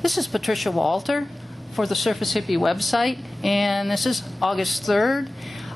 This is Patricia Walter for the Surface Hippy website, and this is August 3rd,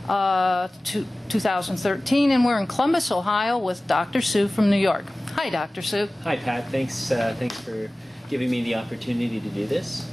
uh, to 2013, and we're in Columbus, Ohio with Dr. Su from New York. Hi, Dr. Su. Hi, Pat. Thanks, uh, thanks for giving me the opportunity to do this.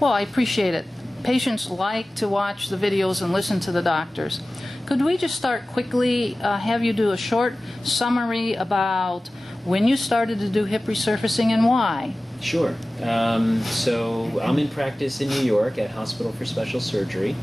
Well, I appreciate it. Patients like to watch the videos and listen to the doctors. Could we just start quickly, uh, have you do a short summary about when you started to do hip resurfacing and why? Sure. Um, so I'm in practice in New York at Hospital for Special Surgery,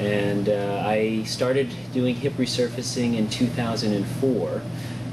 and uh, I started doing hip resurfacing in 2004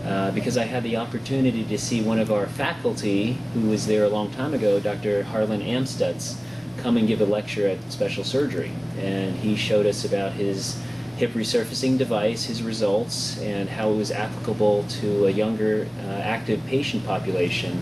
uh, because I had the opportunity to see one of our faculty, who was there a long time ago, Dr. Harlan Amstutz, come and give a lecture at Special Surgery, and he showed us about his hip resurfacing device, his results, and how it was applicable to a younger uh, active patient population.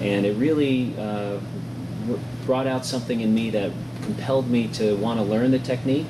And it really uh, brought out something in me that compelled me to want to learn the technique.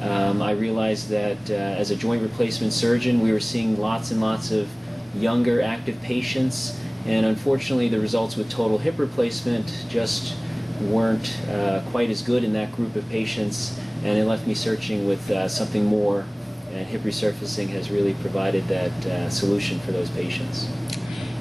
Um, I realized that uh, as a joint replacement surgeon, we were seeing lots and lots of younger active patients, and unfortunately, the results with total hip replacement just weren't uh, quite as good in that group of patients and it left me searching with uh, something more. And hip resurfacing has really provided that uh, solution for those patients.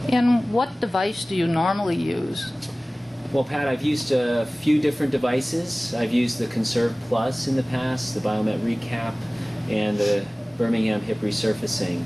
And what device do you normally use? Well, Pat, I've used a few different devices. I've used the Conserve Plus in the past, the Biomet Recap, and the Birmingham Hip Resurfacing.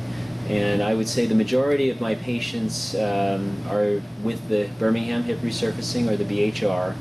And I would say the majority of my patients um, are with the Birmingham Hip Resurfacing or the BHR,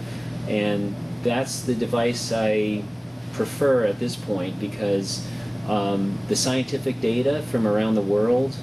and that's the device I prefer at this point because um, the scientific data from around the world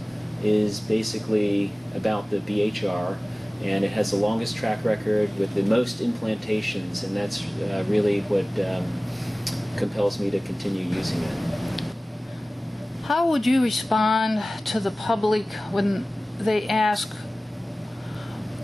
is basically about the BHR and it has the longest track record with the most implantations and that's uh, really what um, compels me to continue using it. How would you respond to the public when they ask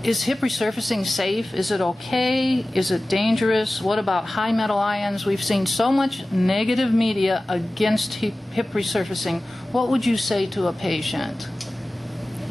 is hip resurfacing safe? Is it okay? Is it dangerous? What about high metal ions? We've seen so much negative media against hip, hip resurfacing. What would you say to a patient?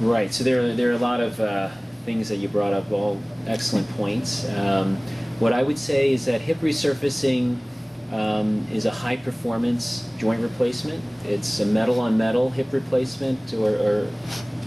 Right. So there, there are a lot of uh, things that you brought up, all excellent points. Um, what I would say is that hip resurfacing um, is a high performance joint replacement. It's a metal on metal hip replacement or, or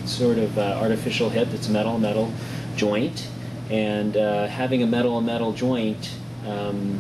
sort of uh, artificial hip. It's metal metal joint, and uh, having a metal on metal joint um,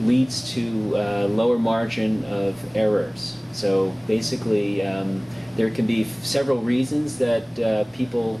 leads to uh, lower margin of errors. So basically, um, there can be several reasons that uh, people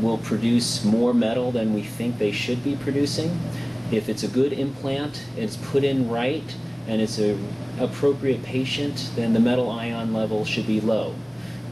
will produce more metal than we think they should be producing. If it's a good implant, it's put in right, and it's an appropriate patient, then the metal ion level should be low.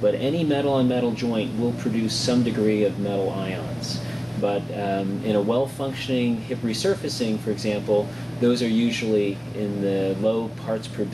But any metal on metal joint will produce some degree of metal ions. But um, in a well-functioning hip resurfacing, for example, those are usually in the low parts per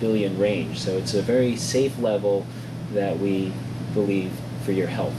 billion range. So it's a very safe level that we believe for your health.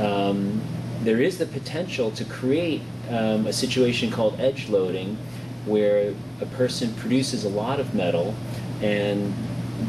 Um, there is the potential to create um, a situation called edge loading where a person produces a lot of metal and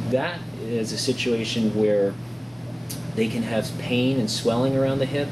that is a situation where they can have pain and swelling around the hip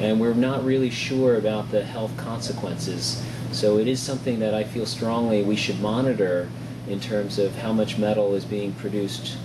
and we're not really sure about the health consequences. So it is something that I feel strongly we should monitor in terms of how much metal is being produced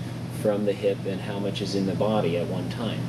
from the hip and how much is in the body at one time.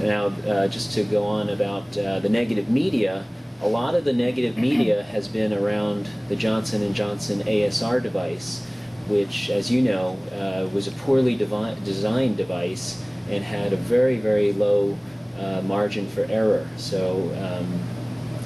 Now, uh, just to go on about uh, the negative media, a lot of the negative media has been around the Johnson & Johnson ASR device, which, as you know, uh, was a poorly designed device and had a very, very low uh, margin for error. So, um,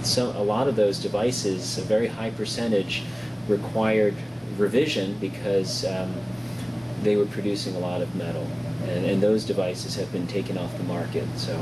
so a lot of those devices, a very high percentage, required revision because um, they were producing a lot of metal. And, and, those devices have been taken off the market. So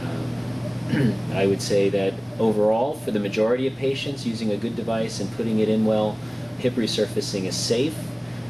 um, I would say that overall, for the majority of patients, using a good device and putting it in well, hip resurfacing is safe,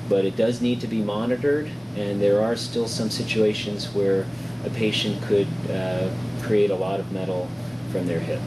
but it does need to be monitored, and there are still some situations where a patient could uh, create a lot of metal from their hip.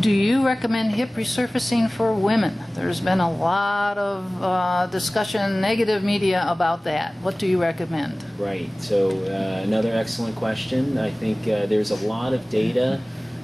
Do you recommend hip resurfacing for women? There's been a lot of uh, discussion, negative media about that. What do you recommend? Right. So, uh, another excellent question. I think uh, there's a lot of data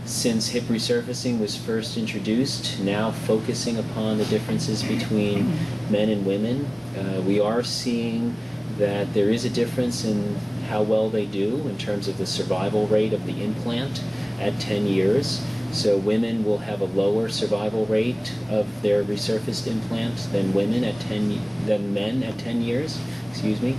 since hip resurfacing was first introduced, now focusing upon the differences between men and women, uh, we are seeing that there is a difference in how well they do in terms of the survival rate of the implant at 10 years. So women will have a lower survival rate of their resurfaced implant than women at 10 than men at 10 years. Excuse me,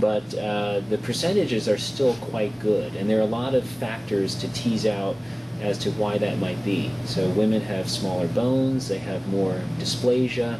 but uh, the percentages are still quite good, and there are a lot of factors to tease out as to why that might be. So women have smaller bones, they have more dysplasia,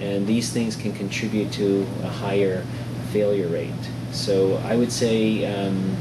and these things can contribute to a higher failure rate. So I would say um,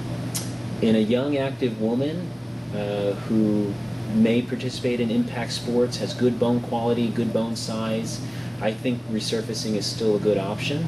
in a young active woman uh, who may participate in impact sports, has good bone quality, good bone size, I think resurfacing is still a good option.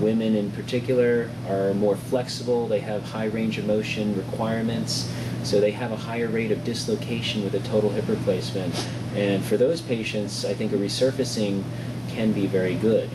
Women in particular are more flexible, they have high range of motion requirements, so they have a higher rate of dislocation with a total hip replacement. And for those patients, I think a resurfacing can be very good.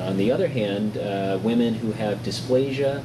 On the other hand, uh, women who have dysplasia,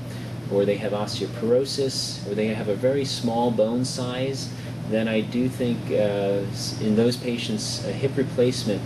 or they have osteoporosis, or they have a very small bone size, then I do think uh, in those patients a hip replacement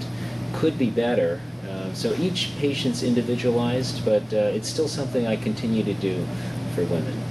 could be better. Uh, so each patient's individualized, but uh, it's still something I continue to do for women.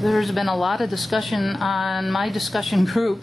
There's been a lot of discussion on my discussion group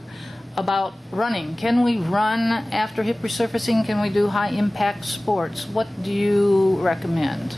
about running. Can we run after hip resurfacing? Can we do high impact sports? What do you recommend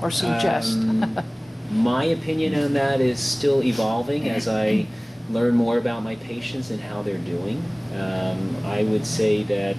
or suggest? Um, my opinion on that is still evolving as I learn more about my patients and how they're doing. Um, I would say that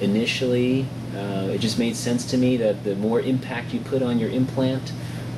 initially uh, it just made sense to me that the more impact you put on your implant,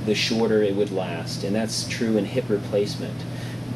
the shorter it would last. And that's true in hip replacement.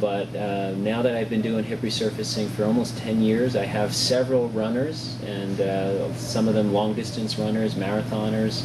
But uh, now that I've been doing hip resurfacing for almost 10 years, I have several runners, and uh, some of them long distance runners, marathoners,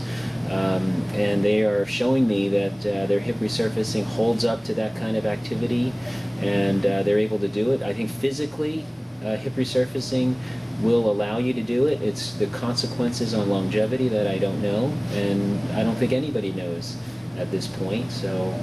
um, and they are showing me that uh, their hip resurfacing holds up to that kind of activity, and uh, they're able to do it. I think physically, uh, hip resurfacing will allow you to do it. It's the consequences on longevity that I don't know, and I don't think anybody knows at this point. So.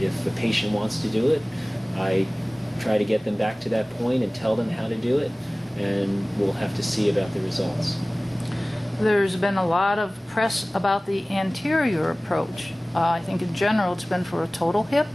If a patient wants to do it, I try to get them back to that point and tell them how to do it, and we'll have to see about the results. There's been a lot of press about the anterior approach. Uh, I think in general it's been for a total hip.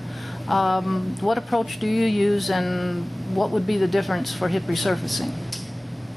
Um, what approach do you use, and what would be the difference for hip resurfacing?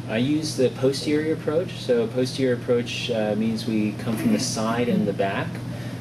I use the posterior approach. So posterior approach uh, means we come from the side and the back,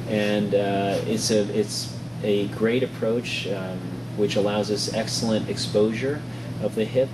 and uh, it's a it's a great approach um, which allows us excellent exposure of the hip.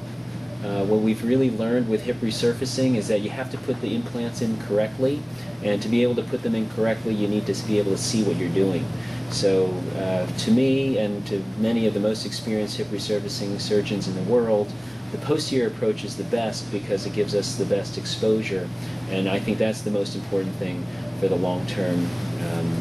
Uh, what we've really learned with hip resurfacing is that you have to put the implants in correctly, and to be able to put them in correctly, you need to be able to see what you're doing. So, uh, to me and to many of the most experienced hip resurfacing surgeons in the world, the posterior approach is the best because it gives us the best exposure, and I think that's the most important thing for the long term um,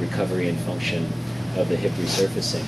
recovery and function of the hip resurfacing.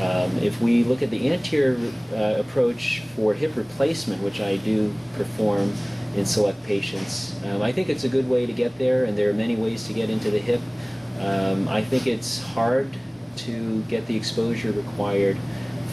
Um, if we look at the anterior uh, approach for hip replacement, which I do perform in select patients, um, I think it's a good way to get there, and there are many ways to get into the hip. Um, I think it's hard to get the exposure required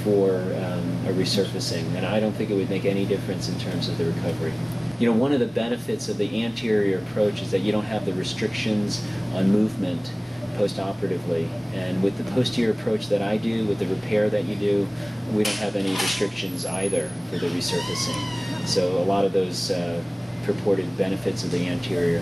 for um, a resurfacing, and I don't think it would make any difference in terms of the recovery. You know, one of the benefits of the anterior approach is that you don't have the restrictions on movement post-operatively. And with the posterior approach that I do, with the repair that you do, we don't have any restrictions either for the resurfacing. So a lot of those uh, purported benefits of the anterior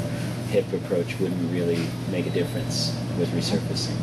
hip approach wouldn't really make a difference with resurfacing.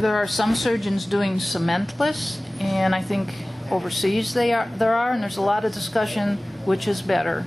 There are some surgeons doing cementless, and I think overseas they are there are, and there's a lot of discussion which is better.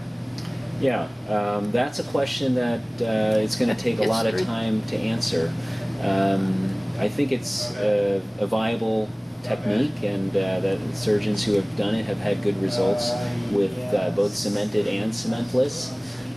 Yeah, um, that's a question that uh, it's going to take a lot of time to answer. Um, I think it's a, a viable technique, and uh, that surgeons who have done it have had good results with uh, both cemented and cementless.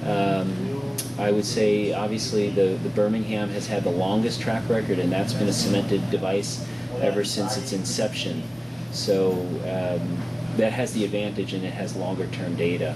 Um, I would say, obviously, the, the Birmingham has had the longest track record, and that's been a cemented device ever since its inception. So um, that has the advantage, and it has longer term data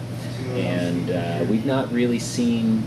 and uh, we've not really seen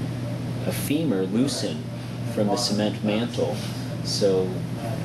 a femur loosen from the cement mantle. So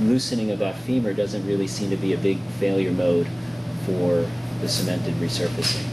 loosening of that femur doesn't really seem to be a big failure mode for the cemented resurfacing.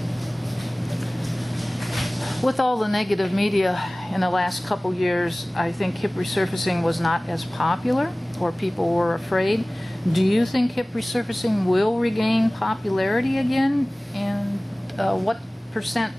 With all the negative media in the last couple years, I think hip resurfacing was not as popular, or people were afraid. Do you think hip resurfacing will regain popularity again? And uh, what percent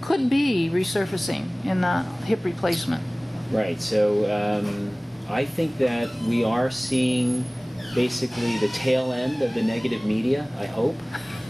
could be resurfacing in the hip replacement? Right. So um, I think that we are seeing basically the tail end of the negative media. I hope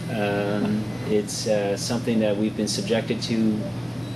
um, it's uh, something that we've been subjected to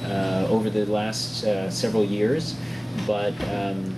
uh, over the last uh, several years, but um,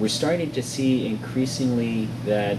we're starting to see increasingly that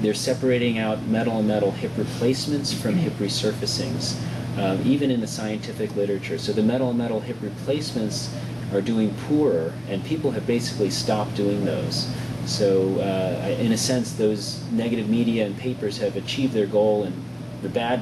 they're separating out metal and metal hip replacements from hip resurfacings, um, even in the scientific literature. So the metal and metal hip replacements are doing poorer, and people have basically stopped doing those. So, uh, in a sense, those negative media and papers have achieved their goal, and the bad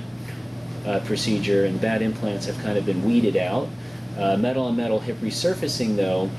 uh, procedure and bad implants have kind of been weeded out. Uh, metal on metal hip resurfacing, though,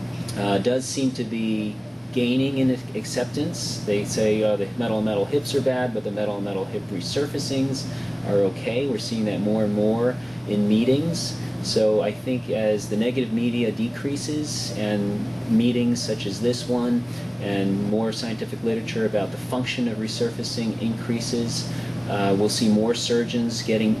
uh, does seem to be gaining in acceptance. They say uh, the metal metal hips are bad, but the metal metal hip resurfacings are okay. We're seeing that more and more in meetings. So I think as the negative media decreases and meetings such as this one and more scientific literature about the function of resurfacing increases, uh, we'll see more surgeons getting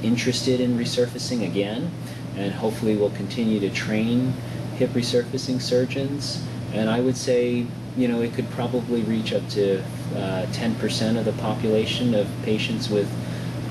interested in resurfacing again, and hopefully we'll continue to train hip resurfacing surgeons. And I would say, you know, it could probably reach up to uh, 10% of the population of patients with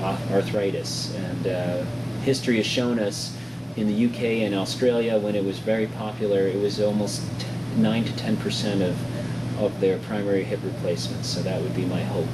arthritis. And uh, history has shown us in the UK and Australia, when it was very popular, it was almost 9 to 10 percent of, of their primary hip replacements. So that would be my hope.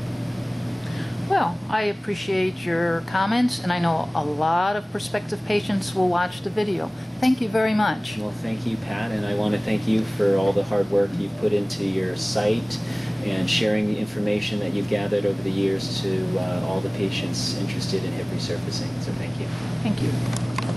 Well, I appreciate your comments, and I know a lot of prospective patients will watch the video. Thank you very much. Well, thank you, Pat, and I want to thank you for all the hard work you've put into your site and sharing the information that you've gathered over the years to uh, all the patients interested in hip resurfacing. So thank you. Thank you.